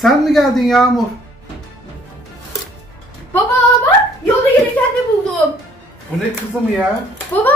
Sen mi geldin Yağmur? Baba bak yolda gelirken de buldum. Bu ne kızım ya? Baba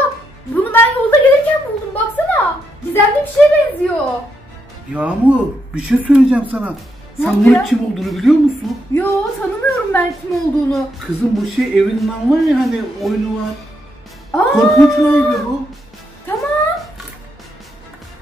bunu ben yolda gelirken buldum baksana. Gizemli bir şeye benziyor. Yağmur bir şey söyleyeceğim sana. Ne Sen bunun ya? kim olduğunu biliyor musun? Yo tanımıyorum ben kim olduğunu. Kızım bu şey evinden var ya hani oyunu var. Aa Korkunç rahibe bu. tamam.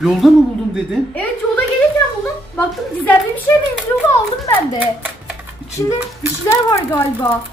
Yolda mı buldun dedin? Evet yolda gelirken buldum. Baktım gizemli bir şeye benziyor aldım ben de. İçinde bir şeyler var galiba.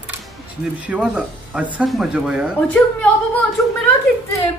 İçinde bir şey var da açsak mı acaba ya? Açalım ya baba çok merak ettim.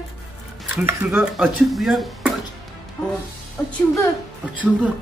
Dur şurada açık bir yer. Aç. Aa, Açıldı. açıldı.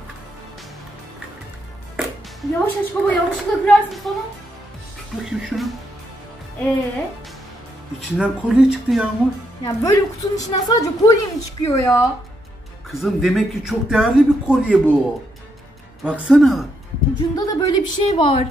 Yavaş aç baba yanlışlıkla kırarsın falan. Tut bakayım şunu. Ee, İçinden kolye çıktı Yağmur. ya böyle kutunun içinden sadece kolye mi çıkıyor ya? Kızım demek ki çok değerli bir kolye bu. Baksana. Ucunda da böyle bir şey var.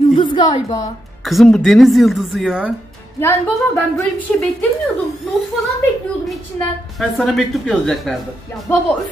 Yıldız galiba. Kızım bu deniz yıldızı ya. Yani baba ben böyle bir şey beklemiyordum. Not falan bekliyordum içinden. Ben sana mektup yazacaklardı. Ya baba üf.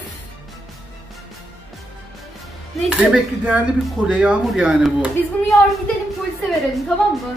Neyse Demek ki değerli bir kolye Yağmur yani bu. biz bunu yarın gidelim polise verelim tamam mı?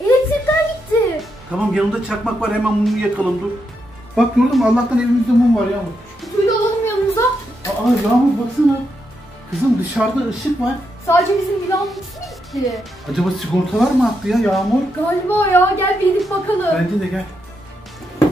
Elektrikler gitti. Tamam yanımda çakmak var hemen mumu yakalım dur. Bak gördün mü Allah'tan evimizde mum var Yağmur. Kutuyu da alalım yanımıza. Aa Yağmur baksana. Kızım dışarıda ışık var. Sadece bizim binanın ismi gitti. Acaba sigortalar mı attı ya Yağmur? Galiba ya gel bir gidip bakalım. Bence de gel.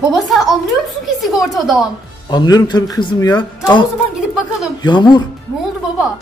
Baba sen anlıyor musun ki sigortadan? Anlıyorum tabii kızım ya. Tamam Aa, o zaman gidip bakalım. Yağmur. Ne oldu baba?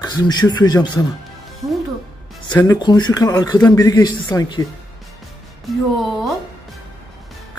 Kızım bir şey söyleyeceğim sana. Ne oldu? Seninle konuşurken arkadan biri geçti sanki. Yo.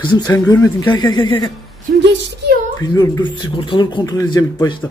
Kızım sen görmedin gel gel gel gel. Kim geçti ki ya? Bilmiyorum dur sigortaları kontrol edeceğim ilk başta.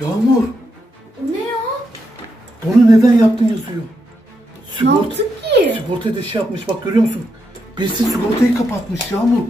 Yağmur O ne ya? bunu neden yaptın yazıyor. Ne Sigorta, yaptık ki? sigorta da şey yapmış bak görüyor musun? Birisi sigortayı kapatmış Yağmur.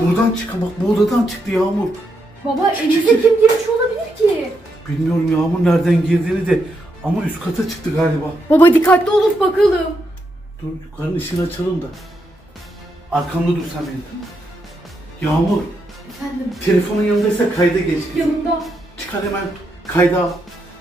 Buradan çıkan bak bu odadan çıktı Yağmur. Baba evimize kim girmiş olabilir ki? Bilmiyorum Yağmur nereden girdiğini de ama üst kata çıktı galiba. Baba dikkatli olup bakalım. Dur yukarının ışığını açalım da. Arkamda dur sen benim. Yağmur Efendim telefonun yanındaysa kayda geç. yanımda. Çıkar hemen kayda. al.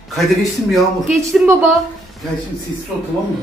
Kayda geçtin mi Yağmur? Geçtim baba. Gel şimdi sessiz ol tamam mı?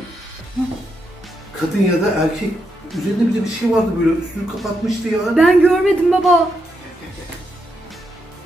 Kadın ya da erkek üzerinde bir de bir şey vardı böyle üstünü kapatmıştı ya. Ben görmedim baba.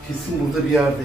Kesin burada bir yerde.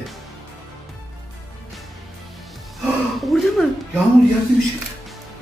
Orada mı? Yağmur yerde bir şey.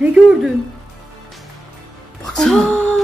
Ne gördün? Baksana Aa,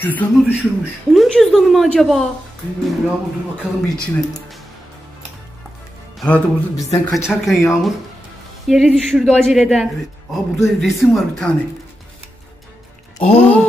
cüzdanını düşürmüş. onun cüzdanı mı acaba? Bilmiyorum Yağmur dur bakalım bir içine. Herhalde burada bizden kaçarken Yağmur. Yere düşürdü aceleden. Evet. Aa burada resim var bir tane. Aa,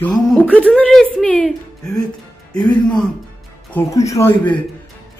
Yağmur. O kadının resmi. Evet. Evelyn Han. Korkunç rahibe.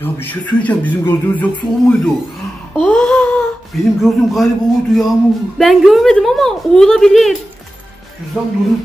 Ya bir şey söyleyeceğim. Bizim gördüğümüz yoksa o muydu? Aa, Benim gördüğüm galiba oydu Yağmur. ben görmedim ama o olabilir. Cüzdan durun.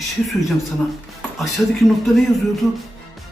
Bir şey söyleyeceğim sana. Aşağıdaki notta ne yazıyordu?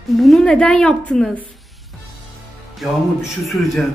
Bunu neden yaptınız? Yağmur bir şey söyleyeceğim.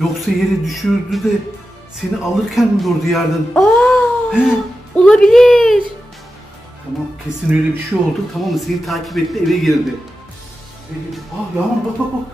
Yoksa yere düşürdü de seni alırken mi gördü yerden? Aa, He? olabilir. Tamam kesin öyle bir şey oldu. Tamam mı? Seni takip etti eve girdi. Eve girdi. Aa Yağmur bak bak bak.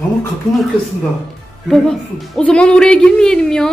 Yağmur kapının arkasında. Görüyor Baba, musun? o zaman oraya girmeyelim ya.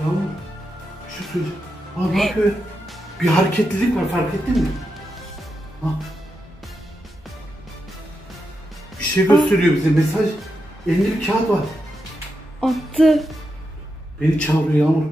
Yağmur bir şey söyleyeceğim. Aa bak öyle. Bir hareketlilik var fark ettin mi? Ha. Bir şey gösteriyor bize mesaj. Elinde bir kağıt var. Attı. Beni çağırıyor Yağmur.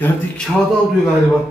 Yerdeki kağıdı al diyor galiba.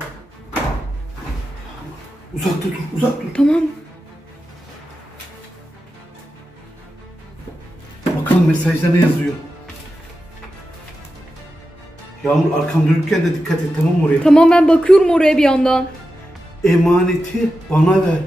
Uzakta dur, uzak dur. Tamam. Bakalım mesajda ne yazıyor. Yağmur arkam dönükken de dikkat et tamam mı oraya? Tamam ben bakıyorum oraya bir yandan. Emaneti bana ver.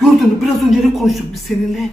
Gördün mü biraz önce ne konuştuk biz seninle?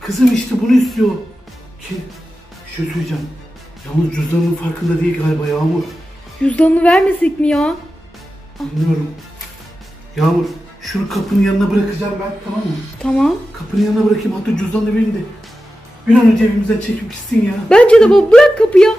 Kızım işte bunu istiyor. Ki bir şey söyleyeceğim. Yağmur cüzdanının farkında değil galiba Yağmur. Cüzdanını vermesek mi ya? Bilmiyorum. Yağmur şunu kapının yanına bırakacağım ben tamam mı? Tamam. Kapının yanına bırakayım hatta cüzdanını vereyim de. Bir an önce evimizden çekip gitsin ya. Bence de baba bırak kapıya.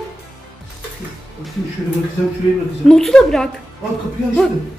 Bakayım şöyle bırakacağım şuraya bırakacağım. Notu da bırak. Al kapıyı açtım.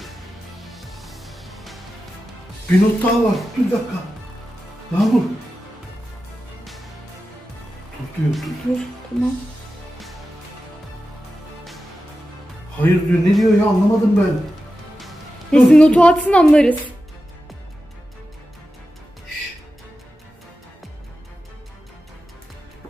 Bir not daha var. Dur bir dakika. Yağmur. Dur diyor dur. Dur tamam. Hayır diyor ne diyor ya anlamadım ben. Neyse notu atsın anlarız.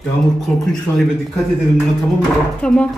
Yağmur korkunç rahibe dikkat edelim buna tamam mı? Tamam.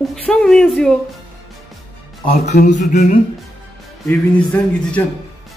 Okusana ne yazıyor? Arkanızı dönün. Evinizden gideceğim.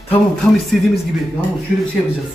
Tamam tam istediğimiz gibi. Yağmur şöyle bir şey yapacağız.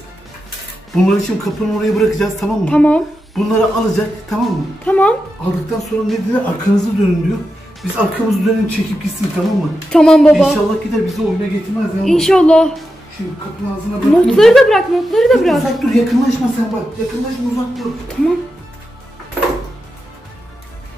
Bunları için kapının oraya bırakacağız tamam mı? Tamam. Bunları alacak tamam mı? Tamam. Aldıktan sonra ne dedi? Arkanızı dönün diyor. Biz arkamızı dönün çekip gitsin tamam mı? Tamam baba. İnşallah gider bizi oyuna getirmez Yağmur. İnşallah. Şimdi kapının ağzına bırakıyorum. Notları da bırak, notları da bırak. Uzak dur yakınlaşma sen bak. Yakınlaşma uzak dur. Tamam.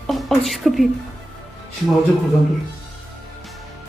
Ah, aç şu kapıyı. Şimdi alacak oradan dur.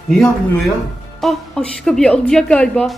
Niye almıyor ya? Ah, aç şu kapıyı. Alacak galiba.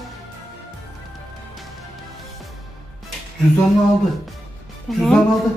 Cüzdanını aldı. Tamam. Cüzdanını aldı.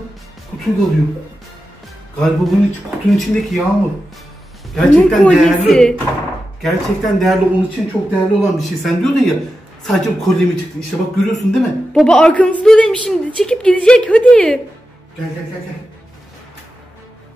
Kutuyu da alıyor. Galiba bunun iç, kutunun içindeki yağmur. Gerçekten Bunun değerli. Gerçekten değerli. Onun için çok değerli olan bir şey. Sen diyordun ya sadece kolye mi çıktı? İşte bak görüyorsun değil mi? Baba arkamızda döneyim şimdi. Çekip gidecek hadi. Gel gel gel gel.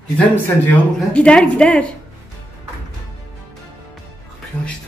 Gider mi sence Yağmur he? Gider gider. Kapıyı açtı.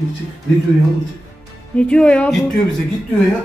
Gidecek. Ne diyor Yağmur? Ne diyor ya Git bu? diyor bize git diyor ya.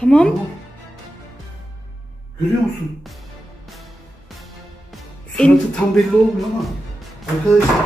Tamam. Yağmur. Görüyor musun? Suratı tam belli olmuyor ama arkadaşlar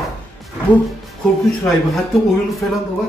bu korkunç rahibi. Hatta oyunu falan da var.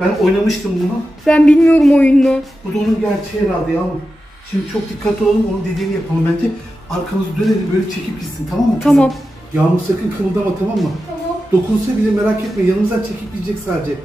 Ben oynamıştım bunu. Ben bilmiyorum oyununu. Bu da onun gerçeği herhalde Yağmur. Şimdi çok dikkatli olalım onun dediğini yapalım bence. Arkamızı dönelim böyle çekip gitsin tamam mı kızım? Tamam. Yağmur sakın kımıldama tamam mı? Tamam. Dokunsa bile merak etme yanımızdan çekip gidecek sadece.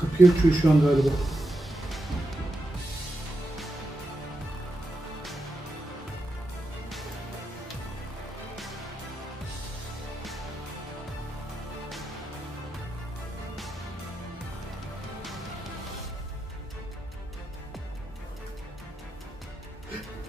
Kapıyı açıyor şu an galiba.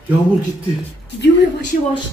Yağmur gitti. Gidiyor yavaş yavaş.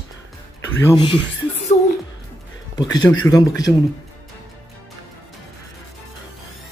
Dur Yağmur dur. Sessiz ol. Bakacağım şuradan bakacağım onu.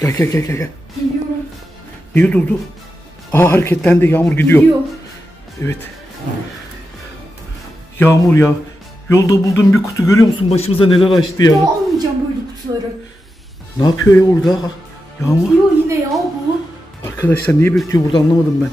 Gel gel gel gel. gel. Geliyorum. Niye durdu? Aa hareketlendi Yağmur gidiyor. Gidiyor. Evet. Yağmur ya. Yolda bulduğum bir kutu görüyor musun? Başımıza neler açtı ya. Ya almayacağım böyle kutuları. Ne yapıyor ya orada? Yağmur. Gidiyor yine ya bu. Arkadaşlar niye bekliyor burada anlamadım ben.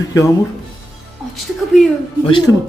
He, Yağmur. Açtı kapıyı. Gidiyor. Açtı mı?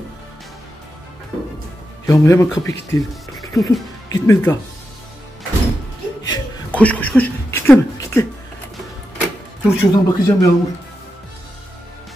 Yağmur hemen kapıyı kilitleyelim. Dur dur dur dur. Gitmedi daha. Koş koş koş. Kitleme kitle. Dur şuradan bakacağım Yağmur.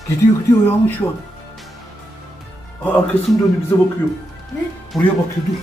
Gidiyor gidiyor Yağmur şu an. Aa, arkasını döndü bize bakıyor. Ne? Buraya bakıyor dur.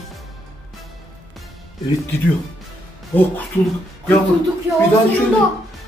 Evet gidiyor. Oh kurtulduk. Kurtulduk ya, Bir daha şöyle,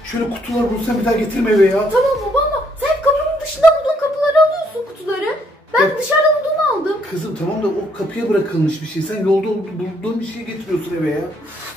şöyle kutular bulsan bir daha getirme eve ya. Tamam baba ama sen kapının dışında bulduğun kapıları alıyorsun kutuları. Ben Evet. dışarıda bulduğumu aldım. Kızım tamam da o kapıya bırakılmış bir şey. Sen yolda bulduğun bir şey getiriyorsun eve ya.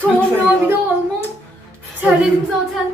Tamam Lütfen ya, bir daha almam. Terledim zaten.